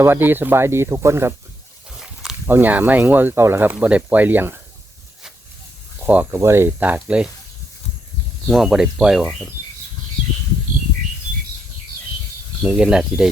สวัสดีสบายดีทุกคนครับ เอาหญ้าไม่ง่วคือเก่าแล้วครับบ่ได้ปล่อยเลี้ยงขอกก็บ่ได้ตากเลยง่วบ่ได้ปล่อยออกครับมือเอ็นน่ะที่ได้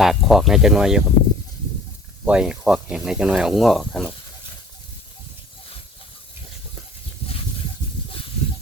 ตากขอกในจังน้อยอยู่ครับปล่อยขอกแห้งในจังน้อยเอาง่วออกข้างนอก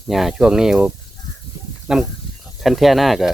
หญ้าช่วงนี้น้ำคันแท่หน้าก็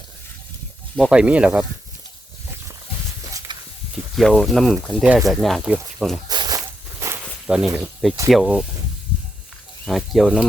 บ่ค่อยมีแล้วครับ เกี่ยวน้ำคันแท้กับยากอยู่ช่วงนี้ตอนนี้ก็ไปเกี่ยวหาเกี่ยวน้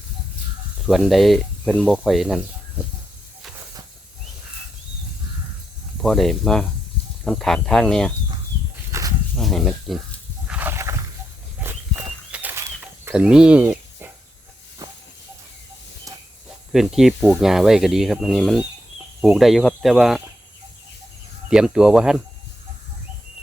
ำสวนใดเป็นโบค่อยนั่นครับพอได้มาน้ำขางทางเนี่ยมาให้มันกินขันมีพื้นที่ปลูกหญ้าไว้ก็ดีครับ อันนี้มันปลูกได้อยู่ครับ แต่ว่า ตรียมตัวว่าท่าน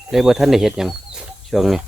เลยว่าท่านได้เห็ดหยังช่วงนี้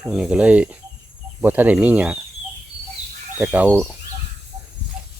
ช่วงนี้ก็เลยบ่ท่านได้มีหยาแต่เอา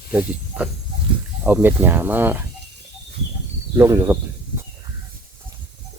เดี๋ยวจิเอาเม็ดหยามาลงอยู่ครับ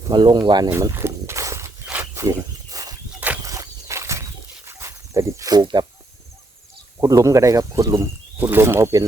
มาลงวานให้มันขึ้นเองก็ดิปลูกกับขุดหลุมก็ได้ครับขุดหลุม ขุดลุมเอาเป็น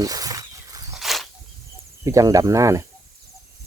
คือยังดำหน้าเนี่ย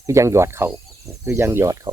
คือยังหยอดเขาคือยังหยอดเขา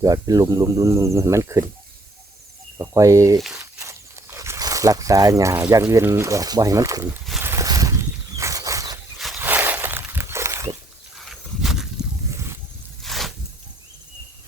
หยอดเป็นลุมลุมลุมลุมมันขึ้นก็ค่อยรักษาหญ้าอย่างอื่นออกบ่ให้มันขึ้น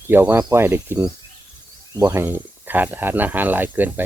เกี่ยวมาพ่อให้ได้กินบ่ให้ขาดอาหารหลายเกินไป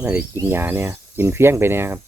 ไม่ได้กินยาเนี่ย กินเฟี้ยงไปเนี่ยครับ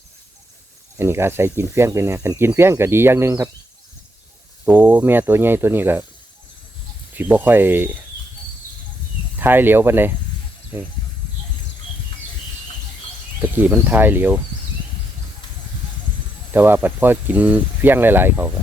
อันนี้ก็อาศัยกินเฟี้ยงไปเนี่ยขันกินเฟี้ยงก็ดีอย่างหนึ่งครับตัวแม่ตัวใหญ่ตัวนี้ก็สิบ่ค่อยทายเหลวปานเออตะกี้มันทายเหลวแต่ว่าปัดพ่อกินเฟี้ยงหลาย ๆ เขาก็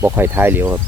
บ่ค่อยทายเหลวครับ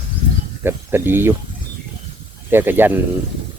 ก็ก็ดีอยู่แต่ก็ยัน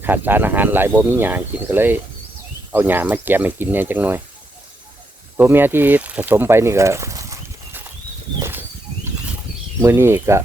ขาดสารอาหารหลายบ่มีหยากินก็เลย เอาหญ้ามาแกะมากินเนี่ยจังหน่อย ตัวเมียที่ผสมไปนี่ก็มือนี่ก็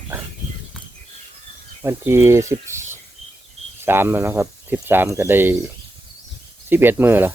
วันที่สิบสามแล้วนะครับสิบสามก็ได้สิบเอ็ดมือแล้ว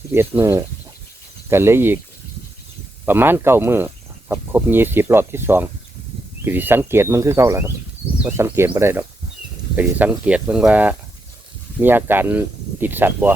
สิบเอ็ดมือกันเลยอีกประมาณเก้ามือครับครบยี่สิบรอบที่สองกิริสังเกตมันคือเก้าแล้วครับว่าสังเกตไม่ได้ดอกกิริสังเกตมันว่ามีอาการติดสัตว์บ่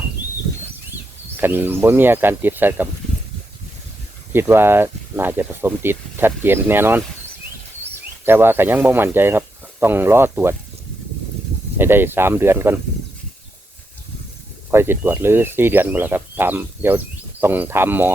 ขันบ่มีอาการติดสัตว์กับคิดว่าน่าจะผสมติดชัดเจนแน่นอน แต่ว่าก็ยังบ่มั่นใจครับ ต้องรอตรวจ ให้ได้สามเดือนก่อนค่อยสิตรวจหรือสี่เดือนหมดแล้วครับ ตามเดี๋ยวต้องถามหมอ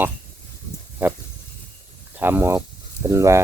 ครับถามหมอเป็นว่า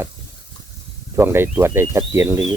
ช่วงใดตรวจได้ชัดเจนหรือ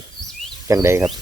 จังใดครับ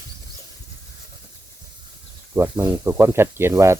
ตรวจมึงเพื่อความชัดเจนว่า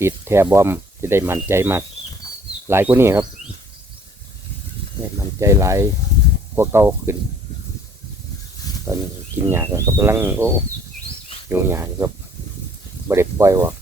ติดแทบอม จะได้มั่นใจมาก หลายกว่านี้ครับได้มั่นใจหลายกว่าเก่าขึ้น ตอนกินหยาก็กำลังโอ้อยู่หยาครับบริปล่อยออก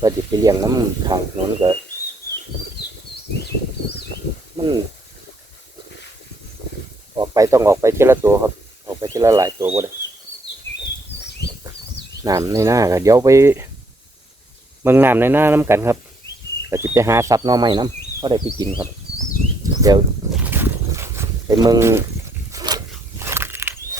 ก็จะไปเลี้ยงน้ำข้างถนนก็มันออกไปต้องออกไปทีละตัวครับ ออกไปทีละหลายตัวบ่ได้น้ำในหน้าก็เดี๋ยวไป เมืองน้ำในหน้าน้ำกันครับก็จะไปหาซับน่อไม้น้ำก็ได้ไปกินครับ เดี๋ยวไปเมือง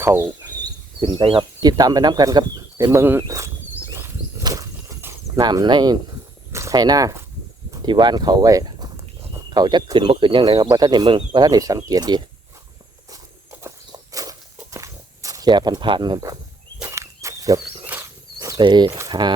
เขาขึ้นไปครับ ติดตามไปน้ำกันครับไปเมืองน้ำในไข่หน้าที่ว่านเขาไว้ เขาจะขึ้นบ่ขึ้นยังไงครับว่าท่านในเมืองว่าท่านในสังเกตดีแค่ผ่านๆครับเดี๋ยวไปหา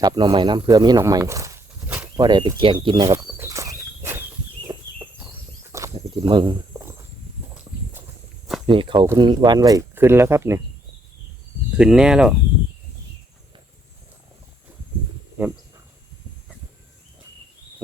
สับหน่อไม้น้ำเพื่อมีหน่อไม้พอได้ไปแกงกินนะครับไปที่เมืองนี่เขาเพิ่นวานไว้ขึ้นแล้วครับเนี่ยขึ้นแน่แล้วเนี่ย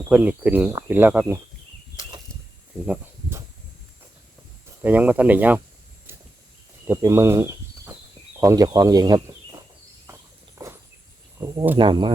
เพื่อนนี่ขึ้นขึ้นแล้วครับเนี่ยขึ้นแล้วแต่ยังไม่ทันได้เงาเดี๋ยวไปมืองของเจะของเองครับ โอ้น้ำมา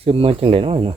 ซึมมาจังไดน้อยเนาะ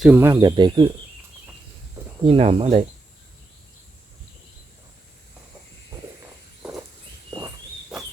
ซึมมาแบบใดคือนี่น้ำมาได้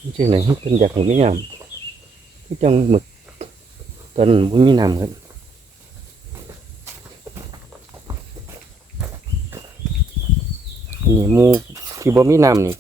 จริงๆไหนเป็นอยากเห็นไม่น้ำที่จังหมึกตอนนั้นบ่มีน้ำครับนนี้หมูที่บ่มีน้ำนี่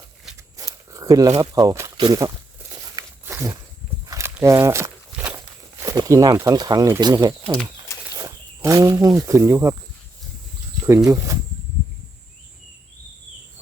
ขึ้นแล้วครับเขาขึ้นครับ จะไอ้ที่น้ำขังๆนี่เป็นยังไงโอ้ยขึ้นอยู่ครับ ขึ้นอยู่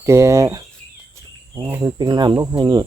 แกอ๋อมันเป็นน้ำลงให้นี่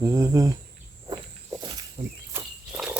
อืม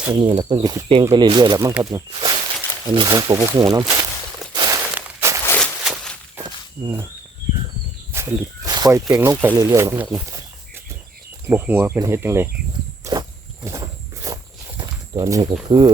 อ้นี่แหละเพิ่งจะติเป้งไปเรื่อยๆแล้วมั้งครับเนี่ยอันนี้ผมปวดหัวน้ำอืมเป็นคอยเป้งลงไปเรื่อยๆนะครับเนี่ย บกหัวเป็นเฮ็ดยังไงตอนนี้ก็คือ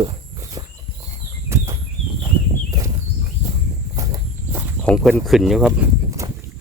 ของเพิ่นขึ้นอยู่ครับ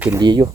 ขึ้นดีอยู่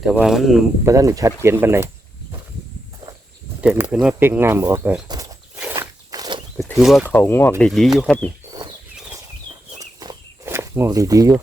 แต่ว่ามันประทันได้ชัดเจนปานใดแต่นเพิ่นว่าเป้งงามออกก็ก็ถือว่าเขางอกได้ดีอยู่ครับงอกได้ดีอยู่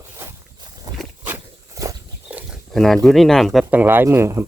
ขนาดอยู่ในน้ำครับตั้งหลายมือครับ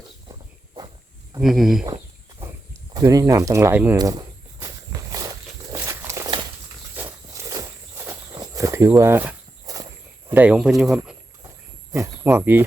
อืมอยู่ในน้ำตั้งหลายมือครับก็ถือว่าได้ของเพิ่นอยู่ครับ เนี่ยงอกดี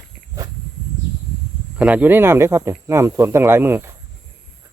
ขนาดอยู่ในน้ำเด้อครับเนี่ยน้ำท่วมตั้งหลายมือ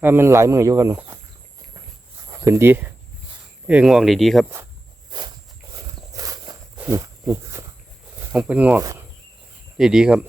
ถ้ามันหลายมืออยู่ครับเนาะขึ้นดีเอ้ยงอกดีดีครับนี่นี่ของเพิ่นงอกดีดีครับ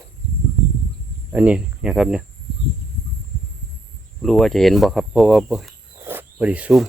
อันนี้เนี่ยครับเนี่ยรู้ว่าจะเห็นบ่ครับเพราะว่าบริซูม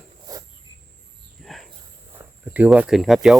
ก็ถือว่าขึ้นครับเดี๋ยว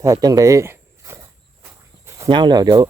ถ้าจังไดเงาวแล้วเดี๋ยว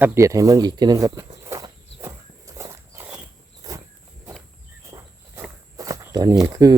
อัปเดตให้เมืองอีกทีนึงครับ ตอนนี้คือ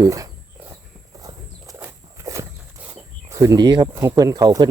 ขึ้นดีครับของเพื่อนเขาเพื่อน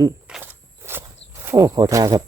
โอ้ขอท่าครับ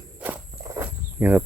เนี่ยครับ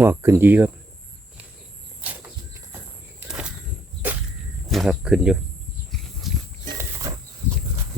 งอกขึ้นดีครับ นะครับขึ้นอยู่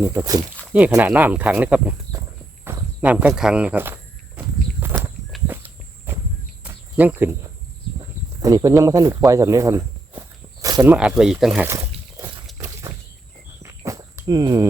นี่ก็ขึ้น นี่ขนาดน้ำขังนะครับเนี่ยน้ำข้างขังนะครับ ยังขึ้น อันนี้เพิ่นยังไม่ทันปล่อยสำเร็จครับเพิ่นมาอัดไว้อีกต่างหากอืม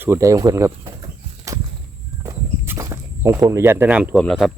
สูตรใดของเพิ่นครับ ของผมเนี่ยยันแตะน้ำท่วมแล้วครับ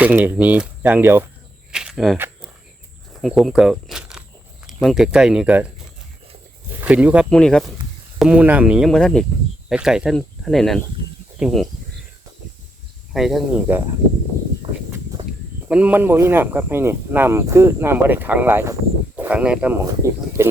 เพียงนี่มีอย่างเดียว เออของผมก็มันใกล้ๆนี่ก็ขึ้นอยู่ครับหมูนี่ครับมูน้ำนี่ยังไม่ท่านอีกไปไก่ท่านท่านไหนนั่นที่หูให้ท่านนี่ก็ มันมันบ่มีน้ำครับให้นี่น้ำคือน้ำบ่ได้ขังหลายครับขังในตะหมองที่เป็น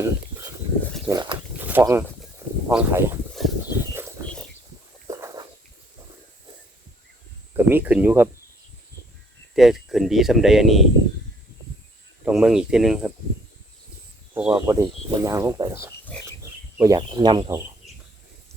นี่แหละห้องห้องไถก็มีขึ้นอยู่ครับ แต่ขึ้นดีสำใดอันนี้ต้องเมืองอีกทีหนึงครับ เพราะว่าบ่ได้บ่ยางลงไปหรอกบ่อยากย่ำเขา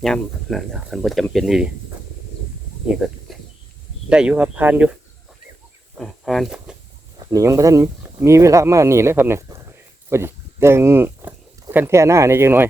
ย่ำนั่นแหละมันบ่จำเป็นดีนี่ก็ได้อยู่ครับผ่านอยู่อะผ่านนี่ยังบ่ทันมีเวลามานี่เลยครับเนี่ยพอดีแดงคันแท่หน้านี่จังหน่อย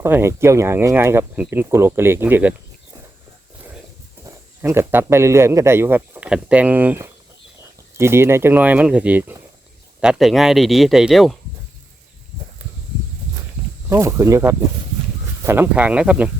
ก็ให้เกี่ยวหญ้าง่ายๆครับมันเป็นกโหลกกระเลกจังเดียวกันมันก็ตัดไปเรื่อยๆมันก็ได้อยู่ครับขันแตง ดีๆในจังหน่อยมันก็สิตัดได้ง่ายได้ดีได้เร็วโอ้ขึ้นเยอะครับขันน้ำค้างนะครับเนี่ย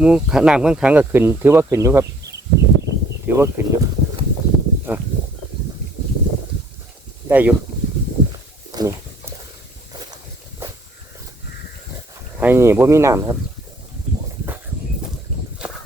มูขน้ำข้างค้างก็ขึ้น ถือว่าขึ้นอยู่ครับ ถือว่าขึ้นอยู่อะได้อยู่นี่ไอ้นี่บ่มีน้ำครับ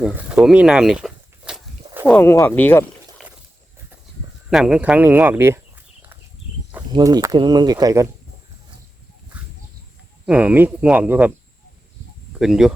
นี่ตัวมีน้ำนี่โอ้งอกดีครับ น้ำข้างค้งนี่งอกดีเมืองอีกขึ้นเมืองไกลๆกันเออมีงอกอยู่ครับ ขึ้นอยู่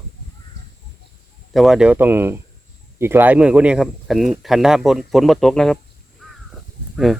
แต่ว่าเดี๋ยวต้องอีกหลายมือก็นี้ครับขันขันถ้าฝนฝนบ่ตกนะครับเออ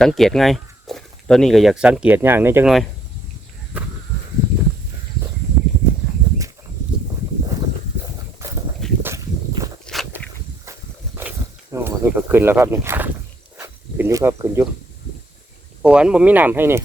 สังเกตไงตอนนี้ก็อยากสังเกตอย่างนี้จังหน่อยโอ้นี่ก็ขึ้นแล้วครับนี่ ขึ้นอยู่ครับขึ้นอยู่เพราะวามันบ่มีน้ำให้นี่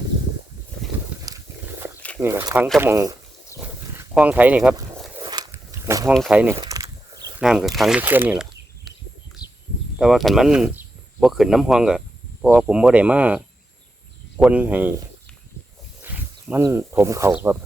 นี่ก็ทั้งจะมองห้องไถนี่ครับหมองห้องไถนี่น้ำกับทังที่เชื่อนี่แหละแต่ว่าขันมันบ่ขึ้นน้ำห้องก็เพราะผมบ่ได้มากลให้ มันถมเข่าครับ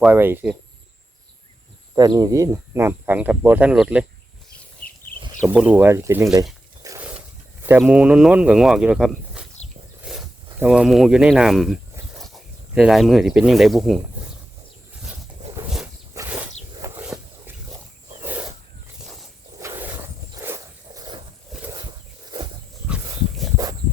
ปล่อยไว้คือแต่นี่ดีนะน้ำขังกับบ่ท่านลดเลยก็บ่รู้ว่าเป็นยังไง แต่มูน้นๆก็งอกอยู่แล้วครับ แต่ว่ามูอยู่ในน้ำหลายๆมือที่เป็นยังไงบุหู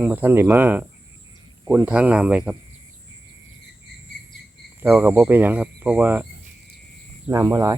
ยังมาท่านได้มากลทางน้ำไปครับแต่ว่ากับโบเป็นอยังครับ เพราะว่าน้ำมาหลาย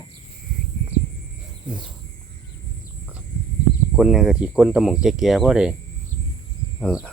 ก้นเนี่ยก็ที่กลตะหมองแก่ๆเพราะเลยนั่นล่ะตอ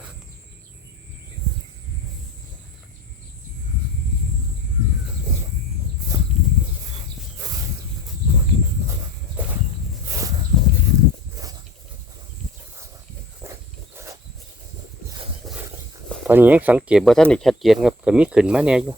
นนี้ยังสังเกตว่ท่านได้ชัดเจนครับก็มีขึ้นมาแน่อยู่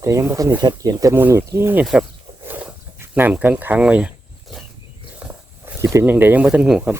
แต่ยังไม่ทันได้ชัดเจนแต่มูนี่ที่ครับน้ำขังๆไว้ที่เป็นยังไงยังไม่ทันหูครับ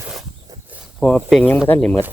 พอเปลียงยังไม่ทันได้หมด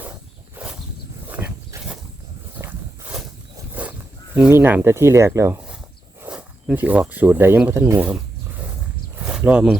มันมีน้ำแต่ที่แรกแล้ว มันสิออกสูตรใดยังไม่ทันหูครับรอมึง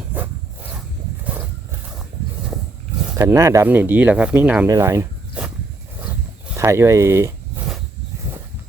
ขันหน้าดำเนี่ยดีแหละครับ มีน้ำหลายๆนะถ่ายไว้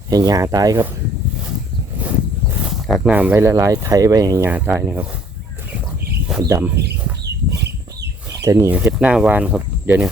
ให้หญ้าตายครับกักน้ำไว้ละลายไถไปให้หญ้าตายนะครับดำแต่นี่เฮ็ดหน้าวานครับ เดี๋ยวนี้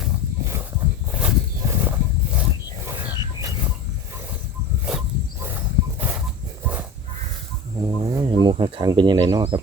โอ้ยหมูข้างๆเป็นยังไงนาะครับ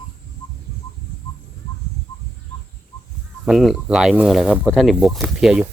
มันหลายมือเลยครับเพราะท่านนี่บกเพียอยู่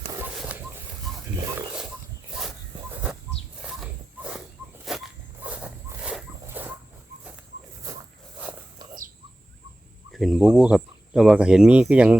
บูบูครับ แต่ว่าก็เห็นมีก็ยัง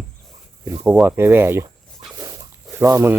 เป็นพวแพร่แว่อยู่รอมึง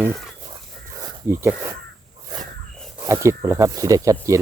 อีกจะอาทิตย์หมดแล้วครับสิได้ชัดเจน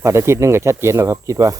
พออาทิตย์หนึงก็ชัดเจนแล้วครับ คิดว่า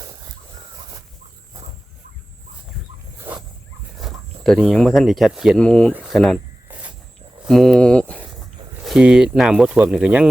ตัวนี้ยังไม่ทันได้ชัดเจนมูขนาดมูที่น้ำบ่ท่วมนี่ก็ยัง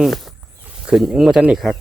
ขึ้นยังไม่ทันได้คัก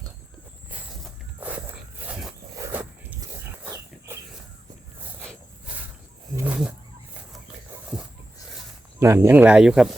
น้ำยังไหลายอยู่ครับ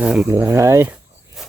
น้ำไหลาย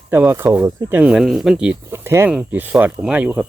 แต่ว่าเขาก็คือจังเหมือนมันจีดแท่งจีดสอดออกมาอยู่ครับ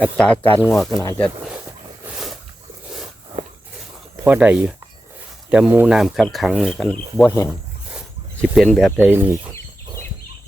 อัตราการงอกน่าจะพอได้อยู่แต่มูน้ำขังขังกันบ่แห้งสิเป็นแบบใดนี่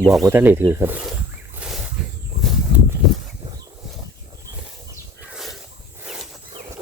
บอกว่าท่านได้ถือครับ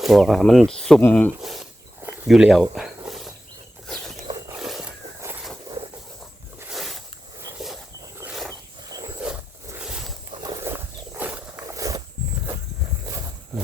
เพราะว่ามันซุ่ม อยู่แล้ว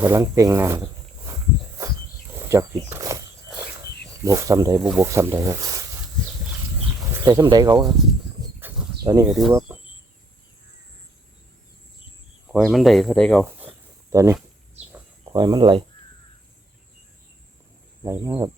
กำลังเป่งงานครับจากสิดบวกซ้ำใดบบกซ้ำใดครับใส่ซ้ำใดเขาครับ ตอนนี้ก็ถือว่าคอยมันได้เท่าใดเขาตอนนี้คอยมันไหล ไหลมากครับ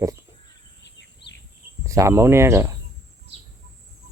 ก็สามเมาเนี่ยก็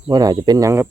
ว่าน่าจะเป็นยังครับ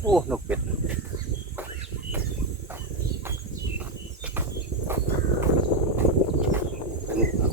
โอ้นกเป็ด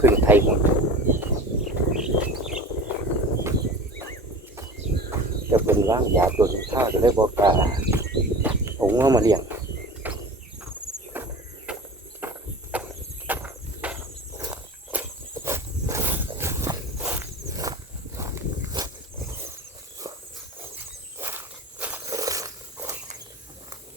ขึ้นไทยหมด จะ เป็นร่างยาตัวสุดท้ายก็เลยบอกกล้าเอามาเลี้ยง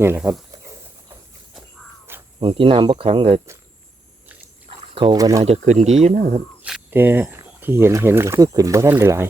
นี่แหละครับบางที่น้ำบกขังเกิดเขาก็น่าจะขึ้นดีนะครับ แต่ ที่เห็นเห็นก็คือขึ้นบ่ทันได้หลาย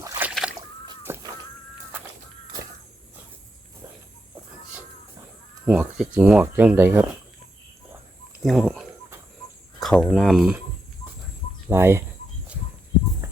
งอกสิงอกจังใดครับแล้วเขาน้ำหลาย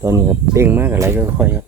ตอนนี้ครับเป่งมากอะไรก็ค่อยครับ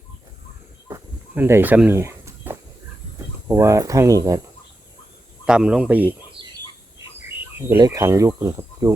มันได้ซ้ำนี่เพราะว่าทางนี้ก็ต่ำลงไปอีกก็เลยขังยุบนครับยุ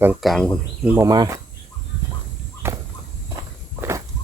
กลางกลางๆคนมันบ่มา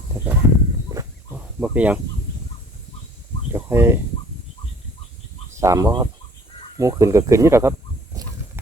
แต่ก็ บ่เป็นหยังเดี๋ยวค่อยสามบ่ครับมูขึ้นก็ขึ้นนี่แหละครับ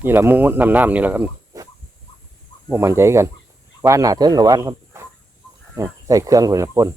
นี่แหละมูน้ำน้ำนี่แหละครับบ่มันใจกันว่านหนาเทิงกับว่านครับใส่เครื่องคนละป่น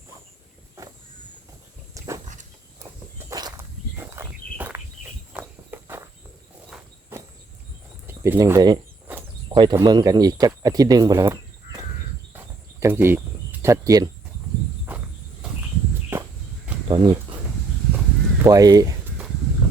เป็นยังไงค่อยทำเมืองกันอีกจักอาทิตย์หนึ่งไปแล้วครับ จังสีชัดเจน ตอนนี้ปล่อย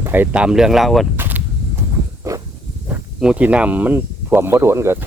ไปตามเรื่องเล่าวกันมูที่น้ำมันถ่วมบ่โดนเกิด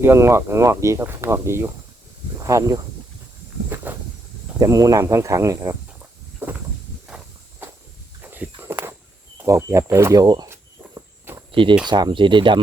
เรื่องงอกงอกดีครับงอกดีอยู่ทานอยู่แต่มูน้ำข้างๆนี่ครับบอกแบบเดียวเดียวสีได้สามสีได้ดำ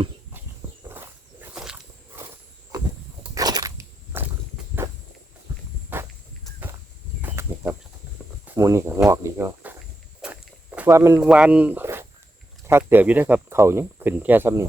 นี่ครับ มูนี่ก็งอกดีก็ว่ามันวานคักเตือบอยู่ได้อครับ เขายังขึ้นแค่ซ้ำนี่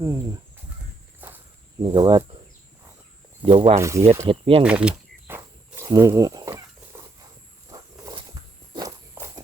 อืมนี่ก็ว่า เดี๋ยวว่างสิเฮ็ดเห็ดเมี่ยงกันหมู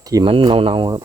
ที่มันเนาๆครับ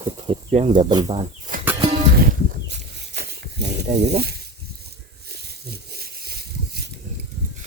เห็ดเห็ดเมี่ยงแบบบานๆนี่ได้อยู่นะ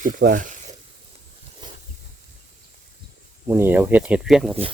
คิดว่า มูนี่เราเห็ดเห็ดเมี่ยงครับนี่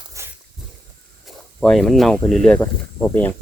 ปล่อยมันเน่าไปเรื่อยๆก่อนพอไปนหยัง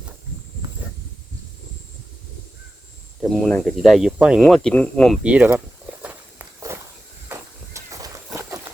แต่มูนั่นก็จะได้อยู่ปล่อยให้งัวกินงมปีแล้วครับ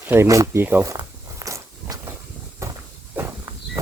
ใส่มุมปีเขา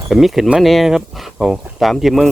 ก็มีขึ้นมาแน่ครับเขาตามที่มึง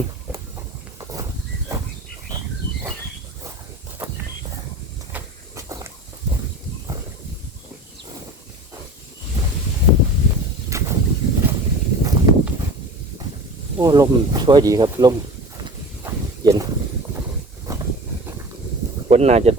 มช่วยดีครับลมเย็นฝนน่าจะ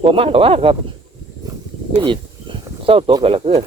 กลัวมากหรอวะครับคือสิเศร้าตกกันละคือ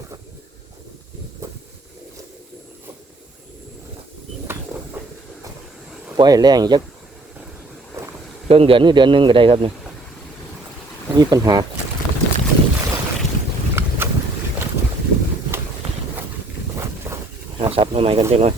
ปล่อยให้แรงจักเครื่องเดือนนี่เดือนหนึงก็ได้ครับนี่มีปัญหาหาซับทำไมกันจังเลย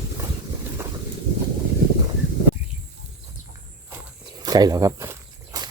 ไก่แล้วครับ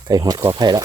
ไก่หดกอไผ่แล้ว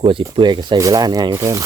กลัวสิเปื่อยก็ใส่เวลาเนี่ยอยู่เพิ่ม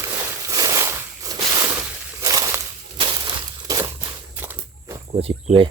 กลัวสิเปื่อย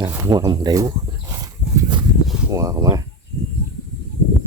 น่ะหัวมันได้บุ๊วเข้ามา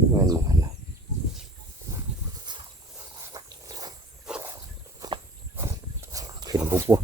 เงินมันนะขึ้นปุ๊บปุ๊บ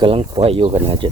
ก็เพิ่นกำลังปล่อยอยู่กันนะจะ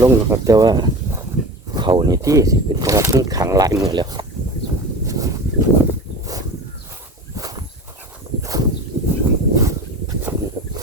ลงนะครับแต่ว่าเขานี่ที่สิเป็นเพราะว่าเพิ่งขังหลายมือแล้ว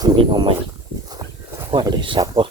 ชีวิตเอาใหม่ปล่อยได้สับวะ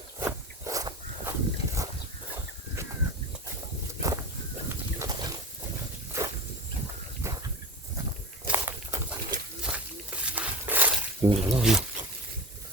มีแล้วมี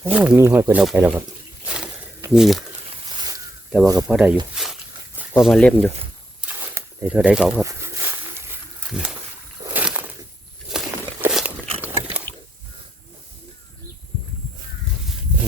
โอ้มีหอยเพิ่นเอาไปแล้วครับ มีอยู่ แต่ว่าก็พอได้อยู่พอมาเล่มอยู่ได้เท่าใดเขาครับอืม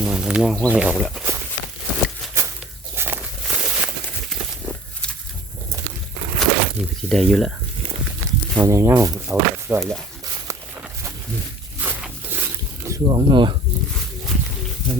งานย่างห้อยเอาละนี่ก็สิได้อยู่ละเอาย่างๆเอาแบบย่อยละอืมสองเนาะ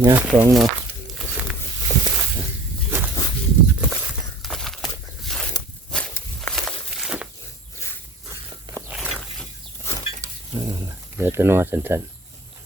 เนี่ยสองเนาะ เหลือแต่นอสันสัน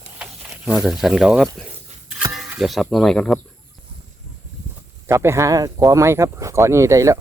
ๆนอสันสันๆเขาครับ เดี๋ยวสับมาใหม่กันครับ กลับไปหากอไม้ครับกอนี้ได้แล้ว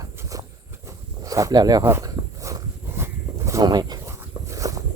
สับแล้วแล้วครับเอาไหม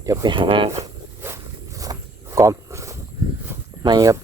เดี๋ยวไปหากอมไม้ครับ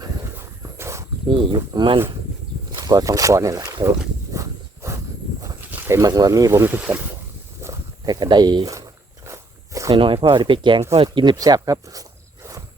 นี่อยู่ประมันกอสองกอเนี่ยแหละเดี๋ยวไปมังว่ามีบ่มีกันแต่ก็ได้ น้อยๆพ่อได้ไปแกงพ่อกินแซ่บครับ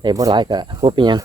แต่บ่หลายก็พวเป็นหยัง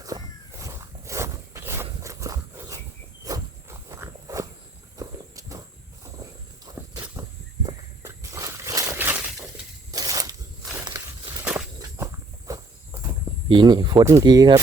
ปีนี้ฝนดีครับ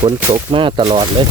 ฝนตกมาตลอดเลย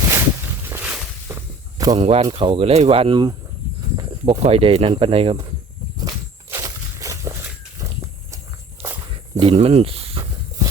ช่วงวานเขาก็เลยวานบ่ค่อยได้นั่นปานใดครับ ดินมัน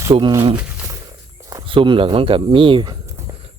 ซุ่มซุ่มแล้วมันกับมี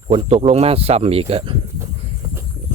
ฝนตกลงมาซ้ำอีกอะ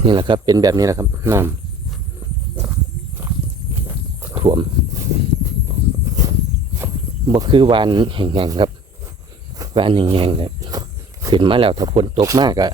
นี่แหละครับ เป็นแบบนี้แหละครับน้ำท่วมบ่คือวานแห่งๆครับวานแห่งๆครับขึ้นมาแล้วถ้าฝนตกมากอะ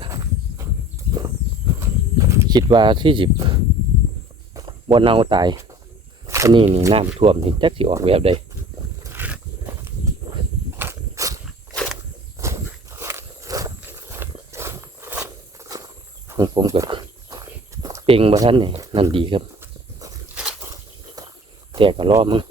คิดว่าที่จิบบนเนาตายอันนี้นี่น้ำท่วมนี่จักสิออกแบบใด ของ ผมก็เป่งบ่ท่านนี่นั่นดีครับ แต่ก็รอมึง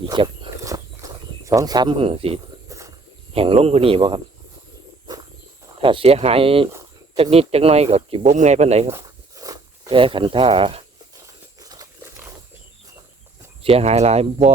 อีกจักสองสามมือสิแห่งลงกว่านี้บ่ครับ ถ้าเสียหายจักนิดจักน้อยก็จิบ่มื่อยปานไหนครับแค่ขันท่าเสียหายหลายบ่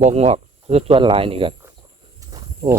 บ่งอกคือส่วนหลายนี่ก็โอ้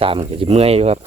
สามก็จิเมื่อยอยู่ครับ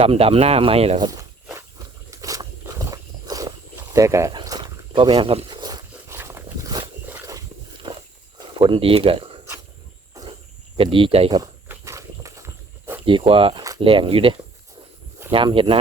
ซ้ำดำหน้าไม่แหละครับ แต่ก็ก็เป็นครับ ผลดีก็ก็ดีใจครับ ดีกว่าแรงอยู่เด้ยามเห็ดหน้า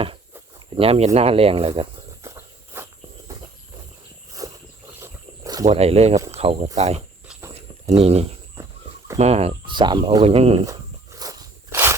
ยามเห็ดหน้าแรงเลยครับบดไอเลยครับ เขาก็ตาย อันนี้นี่มาสามเอากันยัง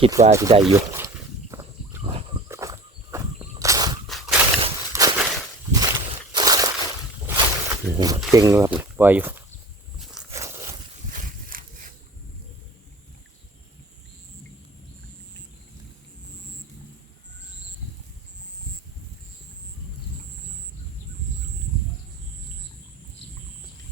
คิดว่าจะได้อยู่ เก่งเลยครับปล่อยอยู่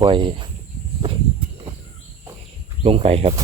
ปล่อยลงไก่ครับ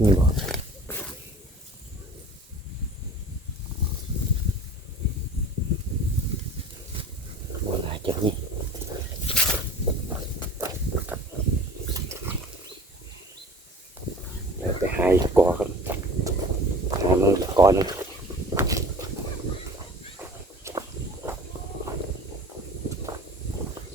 นี่บอกบนอาจจะนี่เดี๋ยวไป หาอีกกอครับหามันอีกกอน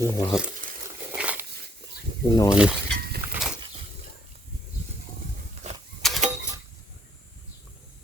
นี่ครับนี่นอน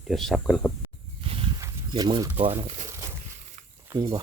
เดี๋ยวสับกันครับ เดี๋ยวมึงตัวนะนี่บ่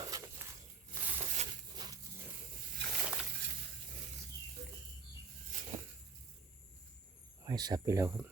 ให้สับไปแล้วครับ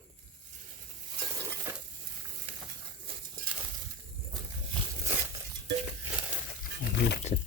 มีสัน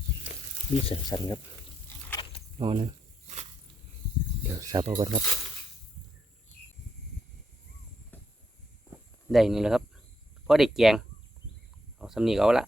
มีสันสันๆครับ นอนนะเดี๋ยวสับเอากันครับ ได้นี่แหละครับพอได้แกงเอาสำนีกเอาละ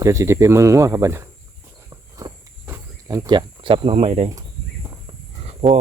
เดี๋ยวสิไปเมืองงัวครับบัดนี้หลังจากซับน้องใหม่ได้เพราะ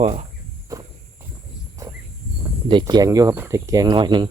ได้แกงอยู่ครับได้แกงหน่อยหนึ่ง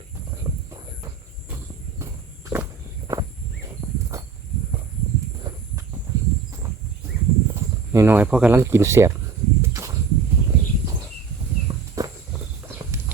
น้อยๆเพราะกำลังกินเสียบ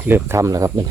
เริ่มทำแล้วครับเนี่ย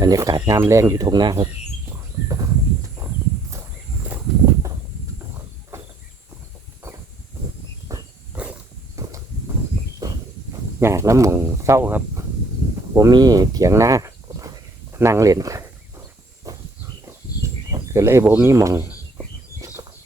บรรยากาศงามแรงอยู่ตรงหน้าครับอยากน้ำหมองเศร้าครับผมมีเถียงหน้านั่งเล่นก็เลยผมมีหมอง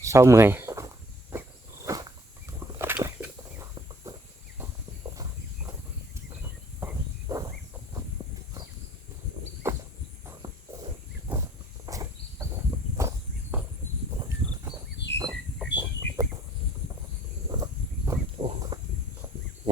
เศร้าเมื่อย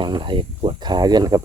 อย่างไรปวดขาเกินครับ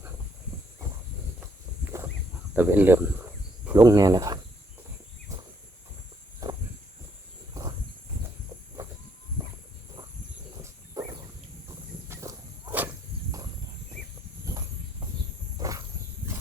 ตะเวนเริ่มลงแน่แล้ว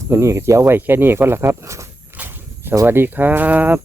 วันนี้ก็จะเอาไว้แค่นี้ก็แล้วครับ สวัสดีครับ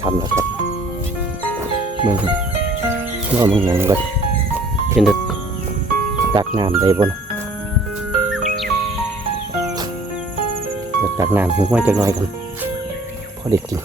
ทำแล้วครับเมือ ว่ามืองหยังก็เป็นตักน้ำได้บเนะตักน้ำถึงว่าจะน้อยกันพอเด็กกิน